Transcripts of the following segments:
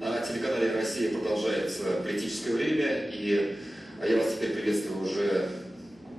На телеканале «Россия» продолжается политическое время, и я вас теперь приветствую уже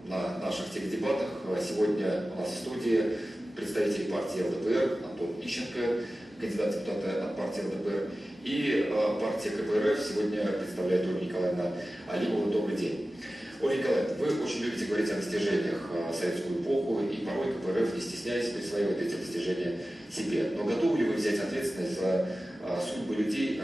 на наших теледебатах. Сегодня у нас в студии представитель партии ЛДПР Антон Ищенко, кандидат в депутаты от партии ЛДПР, и э, партия КПРФ сегодня представляет Ольга Николаевна Алимова. Добрый день. Ольга Николаевна, вы очень любите говорить о достижениях в советскую эпоху, и порой КПРФ, не стесняясь, присваивает эти достижения себе. Но готовы ли вы взять ответственность за а, судьбы людей,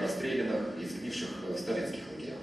расстрелянных и сгнивших в сталинских лагерях.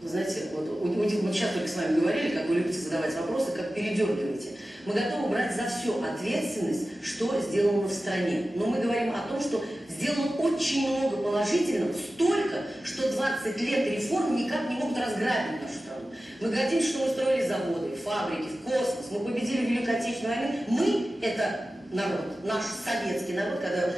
Вы знаете, вот, вот сейчас только с вами говорили, как вы любите задавать вопросы, как передергиваете. Мы готовы брать за все ответственность, что сделано в стране. Но мы говорим о том, что сделано очень много положительного, столько, что 20 лет реформ никак не могут разграбить нашу страну. Мы гордимся, что мы строили заводы, фабрики, в космос, мы победили Великую Отечественную войну. Мы – это народ, наш советский народ, когда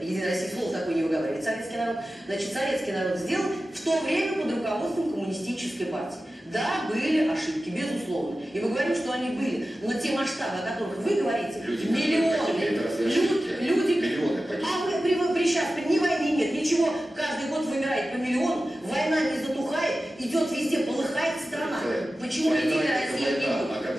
Единая Россия слово такое не выговаривает, советский народ, значит, советский народ сделал в то время под руководством коммунистической партии. Да, были ошибки, безусловно. И мы говорим, что они были. Но те масштабы, о которых вы говорите, люди, миллионы, люди, люди, миллионы а вы, при, при, сейчас ни войны нет, ничего, каждый год вымирает по миллиону, война не затухает, идет везде, полыхает страна. Почему Единая Россия не будет?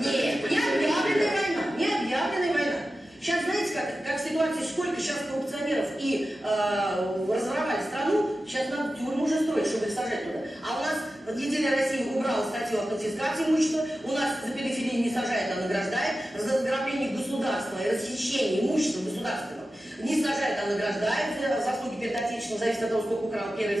Нет, не объявленная война, не объявленная война. Сейчас знаете, как, как ситуация, сколько сейчас коррупционеров и э, разворовали страну, сейчас надо тюрьму уже строить, чтобы их сажать туда. А у нас Единая Россия убрала статью о конфискации имущества, у нас за педофилию не сажает, а награждает, за разграбление государства и расхищение имущества государственного не сажает, а награждает за заслуги перед Отечеством, зависит от того, сколько украл первой,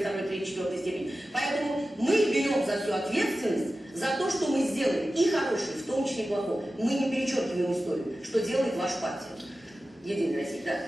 второй, третьей, четвертой степени. Поэтому мы берем за всю ответственность за то, что мы сделали, и хорошее, в том числе и плохое. Мы не перечеркиваем историю, что делает ваша партия. Единая Россия, да.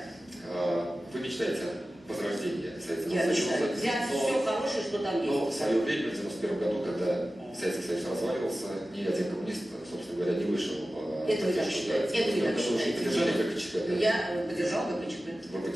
А, вы мечтаете о возрождении Советского Я Союза? мечтаю. Взять но, все хорошее, что там есть. Но в свое время, в 91 году, когда Советский Союз разваливался, ни один коммунист, собственно говоря, не вышел. а, Это вы так считаете? Это вы так считаете? поддержали ГКЧП. Я поддержал ГКЧП.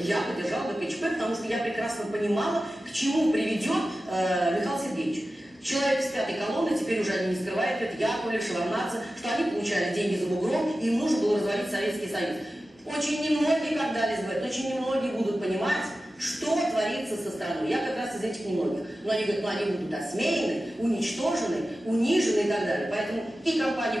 Я поддержал ГКЧП, потому что я прекрасно понимала, к чему приведет э, Михаил Сергеевич. Человек с пятой колонны, теперь уже они не скрывают это, Яковлев, Шеварнадзе, что они получали деньги за бугром, и им нужно было развалить Советский Союз. Очень немногие, говорит, очень немногие будут понимать, что творится со страной. Я как раз из этих немногих. Но они говорят, ну они будут осмеяны, уничтожены, унижены и так далее. Поэтому и компания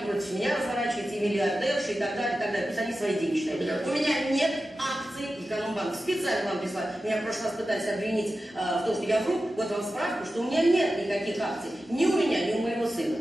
против меня разворачивается, и миллиардерши, и так далее, и так далее. Пусть они свои деньги считают. У меня нет акций Экономбанк. Специально вам прислали. Меня в прошлый раз пытались обвинить э, в том, что я вру. Вот вам справку, что у меня нет никаких акций. Ни у меня, ни у моего сына.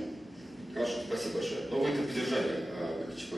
Хорошо, спасибо большое. Но вы это поддержали а, ГКЧП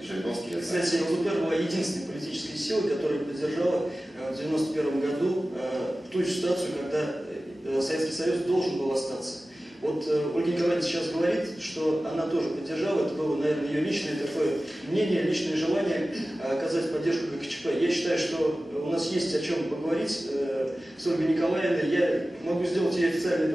и Жириновский. я знаю. Кстати, ЛДПР была единственной политической силой, которая поддержала э, в 1991 году э, ту ситуацию, когда э, Советский Союз должен был остаться. Вот э, Ольга Николаевна сейчас говорит, что она тоже поддержала, это было, наверное, ее личное такое мнение, личное желание э, оказать поддержку ГКЧП. Я считаю, что у нас есть о чем поговорить э, с Ольгой Николаевной. Я могу сделать ей официальное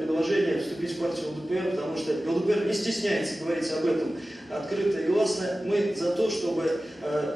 предложение вступить в партию ЛДПР, потому что ЛДПР не стесняется говорить об этом открыто и гласно. Мы за то, чтобы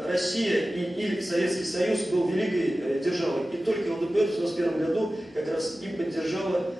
Россия и, или Советский Союз был великой державой. И только ЛДПР в 1991 году как раз и поддержала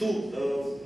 ту э,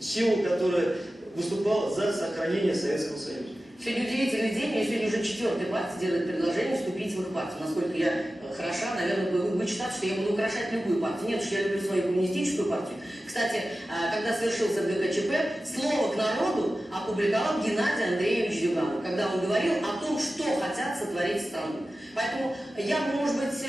силу, которая выступала за сохранение Советского Союза. Сегодня удивительный день, мне сегодня уже четвертая партия делает предложение вступить в их партию. Насколько я э, хороша, наверное, вы, вы считаете, что я буду украшать любую партию. Нет, что я люблю свою коммунистическую партию. Кстати, а, когда совершился ГКЧП, слово к народу опубликовал Геннадий Андреевич Зюганов, когда он говорил о том, что хотят сотворить страну. Поэтому я, может быть,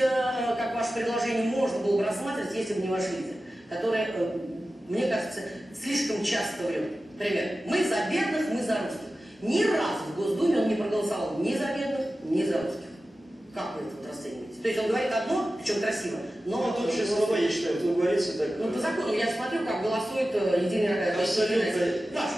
э, как ваше предложение, можно было бы рассматривать, если бы не ваш лидер, который, э, мне кажется, слишком часто врет. Пример. Мы за бедных, мы за русских. Ни разу в Госдуме он не проголосовал ни за бедных, ни за русских. Как вы это вот расцениваете? То есть он говорит одно, причем красиво, но... Ну, это общие слова, я считаю, тут говорится так. Ну, по закону, я смотрю, как голосует э, Единая Абсолютно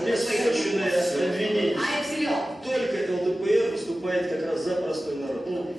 беспочвенное обвинение. А это филиал. Только ЛДПР выступает как раз за простой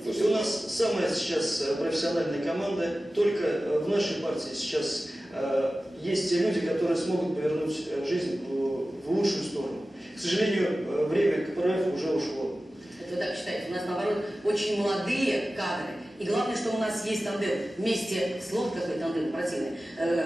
И у нас самая сейчас э, профессиональная команда. Только э, в нашей партии сейчас э, есть те люди, которые смогут повернуть жизнь в, в лучшую сторону. К сожалению, время КПРФ уже ушло. Это вы так считаете. У нас, наоборот, очень молодые кадры. И главное, что у нас есть тандем. Вместе, слово какой тандем противный.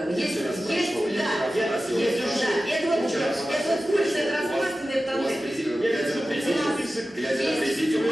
Есть, есть, да, есть, спросил, есть, да. Это вот, это вот курс, это вас тандем. глядя на президиум, есть- глядя на есть президиум,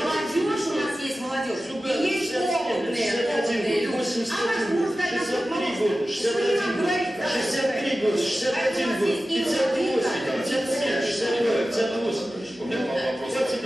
молодежь, молодежь. И есть 61, опытные, 61, опытные люди. 81, А вас, может, сказать, 63, года, 61 год, 63 года, 61 год, 58, 57, 62, 58. У меня к вам вопрос. Партия.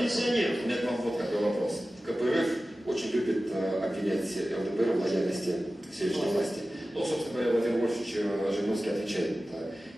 У меня к вам вот какой вопрос. КПРФ очень любит э, обвинять ЛДПР в лояльности сегодняшней власти. Ну, собственно говоря, Владимир Вольфович э, Жириновский отвечает.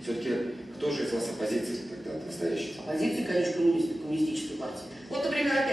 Все-таки кто же из вас оппозиции тогда настоящий? Оппозиции, конечно, коммунисты, коммунистической партии. Вот,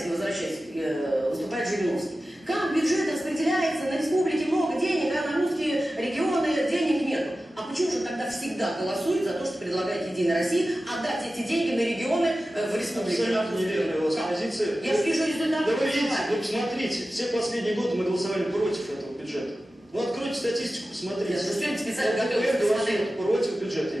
опять возвращаясь, э, выступает Жириновский. Как бюджет распределяется, на республике много денег, а на русские регионы денег нет. А почему же тогда всегда голосуют за то, что предлагает Единая Россия, отдать эти деньги на регионы э, в республике? Абсолютно неверная у вас Как? позиция. Я же вижу результаты Да вы видите, вы посмотрите, все последние годы мы голосовали против этого бюджета. Ну откройте статистику, же сегодня специально готовилась, голосует против бюджета. И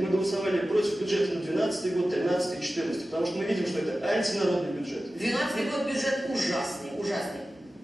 мы голосовали против бюджета на 12 год, 13 и 14. Потому что мы видим, что это антинародный бюджет. 12 год бюджет ужасный, ужасный.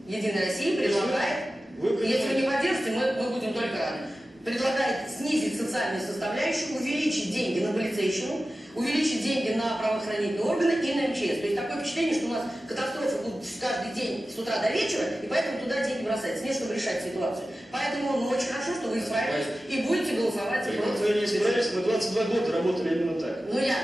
Единая Россия предлагает, Вы если вы не поддержите, мы, мы будем только рады, предлагает снизить социальную составляющую, увеличить деньги на полицейщину, увеличить деньги на правоохранительные органы и на МЧС. То есть такое впечатление, что у нас катастрофы будут каждый день с утра до вечера, и поэтому туда деньги бросаются, не чтобы решать ситуацию. Поэтому ну, очень хорошо, что вы исправились и будете голосовать против. вы не справились, мы 22 года работали именно так. Ну я,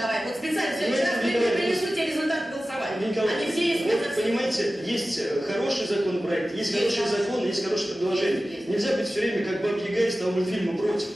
давай, вот специально в следующий раз принесу тебе результаты голосования. Николай, Они все есть вот, понимаете, есть э, хороший законопроект, есть Есть хороший. законы, есть хорошие предложения. Есть. Нельзя быть все время как Баб Яга из того мультфильма «Против».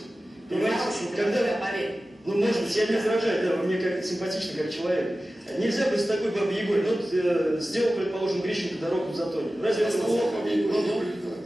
Понимаете, Хороший, когда... я поверю. Ну, может быть, я не возражаю, да, вы мне как симпатичны, как человек. Нельзя быть с такой бабой Егой. Ну, вот, э, сделал, предположим, Грищенко дорогу в затоне. Разве это плохо?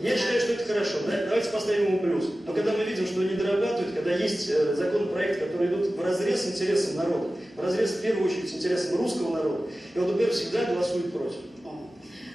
Я считаю, что это хорошо. Да? Давайте поставим ему плюс. Но когда мы видим, что они дорабатывают, когда есть э, законопроекты, которые идут в разрез с интересом народа, в разрез в первую очередь с интересом русского народа, и ЛДПР всегда голосует против.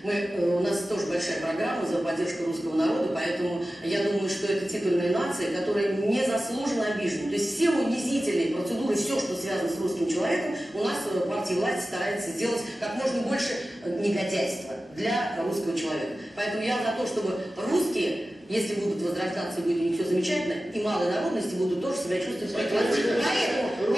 Мы, э, у нас тоже большая программа за поддержку русского народа, поэтому я думаю, что это титульная нация, которая незаслуженно обижена. То есть все унизительные процедуры, все, что связано с русским человеком, у нас э, партия власти старается сделать как можно больше э, негодяйства для русского человека. Поэтому я за то, чтобы русские, если будут возрождаться, будет у них все замечательно, и малые народности будут тоже себя чувствовать прекрасно. Поэтому,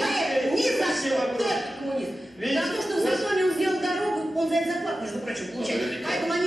поэтому ни за что, коммунист. За то, что в законе он сделал дорогу, он за это зарплату, между прочим, получает. наверняка. Поэтому они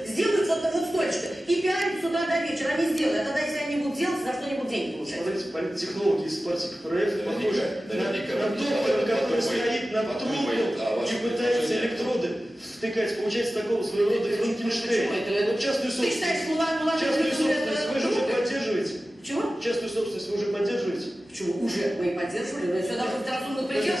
сделают вот, вот столько и пиарят с утра до вечера, они сделают. А тогда, если они будут делать, за что они будут деньги получать? Смотрите, политтехнологи из партии КПРФ похожи на, на доктора, который стоит о вашем и пытается электроды втыкать. Получается такого своего рода Франкенштейн. Почему это? Вот частную Ты считаешь, собственность. что ладно, ладно, Частную собственность вы же уже поддерживаете. Чего? Частную собственность вы уже поддерживаете. Почему? Уже мы и поддерживали, но все должно быть разумных пределах.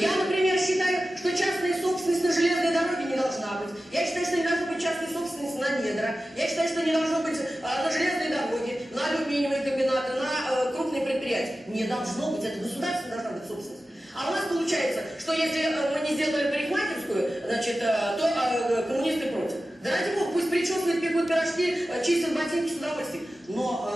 Я, например, считаю, что частная собственность на железной дороге не должна быть. Я считаю, что не должна быть частная собственность на недра. Я считаю, что не должно быть а, на железной дороге, на алюминиевые комбинаты, на э, крупные предприятия. Не должно быть. Это государственная должна быть собственность. А у нас получается, что если э, мы не сделали парикмахерскую, значит, э, то коммунисты против. Да ради бога, пусть причесывают, пекут пирожки, э, чистят ботинки с удовольствием. Но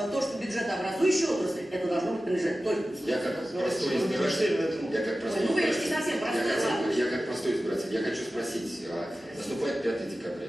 э, то, что бюджетообразующая отрасль, это должно быть принадлежать только Я как простой избиратель, я как простой Ой, ну вы избиратель, не совсем простой, я, как, я как простой избиратель, я хочу спросить, а, наступает 5 декабря,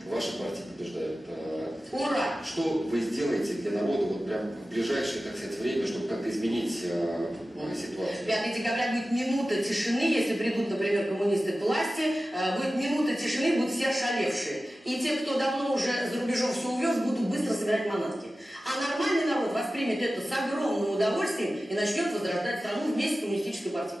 ваша партия побеждает, а, Ура! что вы сделаете для народа вот прям в ближайшее, так сказать, время, чтобы как-то изменить а, ситуацию? 5 декабря будет минута тишины, если придут, например, коммунисты к власти, э, будет минута тишины, будут все ошалевшие. И те, кто давно уже за рубежом все увез, будут быстро собирать манатки. А нормальный народ воспримет это с огромным удовольствием и начнет возрождать страну вместе с коммунистической партией.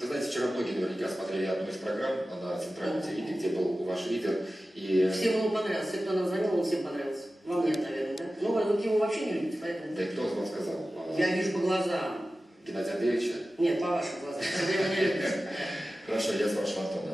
Вы знаете, вчера многие наверняка смотрели одну из программ на центральном телевидении, где был ваш лидер, и Всем ему понравилось, все, кто нам звонил, он всем понравился. Вам нет, наверное, да? Ну, вы его вообще не любите, поэтому... да и кто вас сказал? Я вижу по глазам. Геннадия Андреевича? Нет, по вашим глазам. Хорошо, я спрашиваю Антона.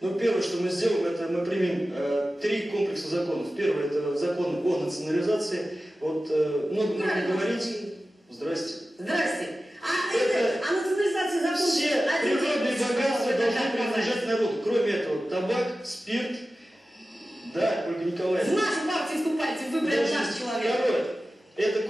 Ну, первое, что мы сделаем, это мы примем э, три комплекса законов. Первый – это закон о национализации. Вот э, много можно говорить. Здрасте. Здрасте. А это, а национализация закона... Все природные богатства это должны принадлежать народу. Кроме этого, табак, спирт.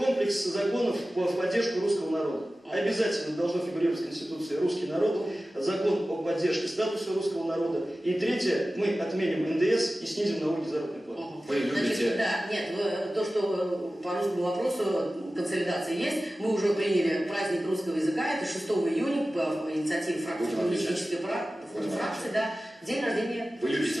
Комплекс законов по- в поддержку русского народа. Обязательно должно фигурировать в Конституции русский народ, закон о поддержке статуса русского народа. И третье, мы отменим НДС и снизим налоги заработной платы. Вы любите- Значит, да, нет, вы- то, что по русскому вопросу консолидация есть, мы уже приняли праздник русского языка, это 6 июня по инициативе фракции коммунистической фракции, да, день рождения. Вы любите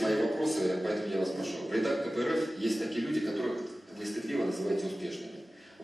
мои вопросы, поэтому я вас прошу. В рядах КПРФ есть такие люди, которых вы стыдливо называете успешными.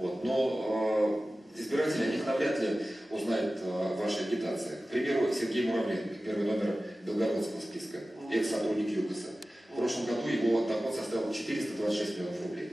Вот. Но избиратели, о них навряд ли узнают э, ваша агитация. К примеру, Сергей Муравленко, первый номер Белгородского списка, экс-сотрудник ЮКОСа. В прошлом году его доход составил 426 миллионов рублей.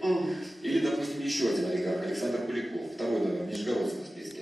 Или, допустим, еще один олигарх, Александр Куликов, второй номер в Нижегородском списке.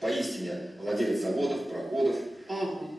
Поистине владелец заводов, проходов,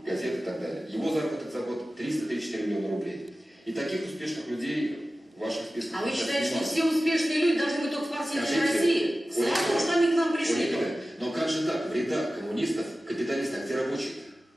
газет и так далее. Его заработок за год 334 миллиона рублей. И таких успешных людей ваших списках... А вы считаете, что все успешные люди должны быть только в партии Скажите, России? Богу, что они к нам пришли. Николаевна, но как же так? В рядах коммунистов, капиталистов, где рабочих?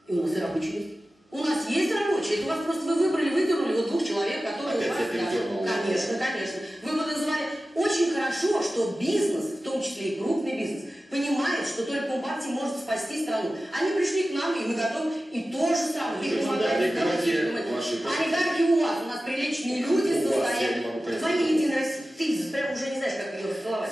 И у нас и рабочие. У нас есть рабочие. Это у вас просто вы выбрали, выдернули вот двух человек, которые Опять у вас... передернула. Конечно, конечно. Вы бы называли очень хорошо, что бизнес, в том числе и крупный бизнес, понимает, что только Компартия может спасти страну. Они пришли к нам, и мы готовы и то же самое. Есть помогаете. олигархи у вас, у нас приличные люди, У вас, я не могу состоят. Твои единая Россия. Ты прям уже не знаешь, как ее расцеловать.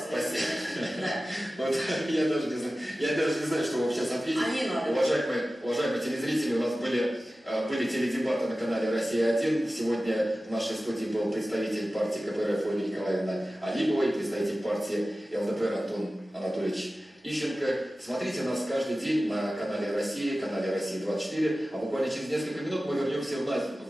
Спасибо. Да. Вот, я, даже не знаю, я даже не знаю, что вам сейчас ответить. А не надо. Уважаемые, уважаемые телезрители, у нас были, э, были теледебаты на канале «Россия-1». Сегодня в нашей студии был представитель партии КПРФ Ольга Николаевна Алибова и представитель партии ЛДПР Антон Анатольевич Ищенко. Смотрите нас каждый день на канале России, канале России-24. А буквально через несколько минут мы вернемся вновь,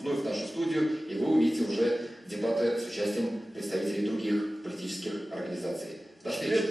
вновь в нашу студию, и вы увидите уже дебаты с участием представителей других политических организаций. До встречи.